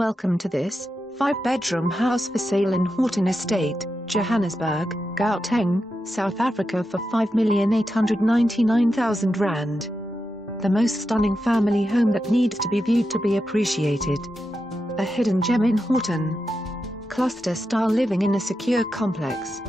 Welcome to this, five-bedroom house for sale in Houghton Estate, Johannesburg, Gauteng, South Africa for 5,899,000 Rand. The most stunning family home that needs to be viewed to be appreciated. A hidden gem in Houghton. Cluster-style living in a secure complex.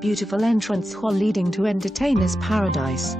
Beautiful entrance hall leading to entertainer's paradise.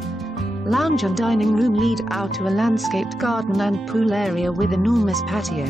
Lounge and dining room lead out to a landscaped garden and pool area with enormous patio.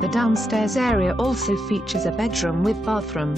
The downstairs area also features a bedroom with bathroom.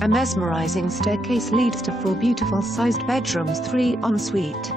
A mesmerizing staircase leads to four beautiful sized bedrooms three ensuite.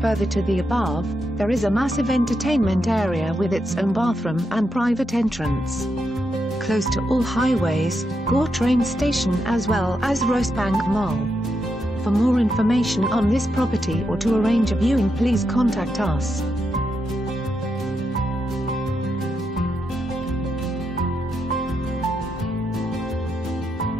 Further to the above, there is a massive entertainment area with its own bathroom and private entrance. Close to all highways, Gore Gautrain station as well as Rosebank Mall. For more information on this property or to arrange a viewing please contact us.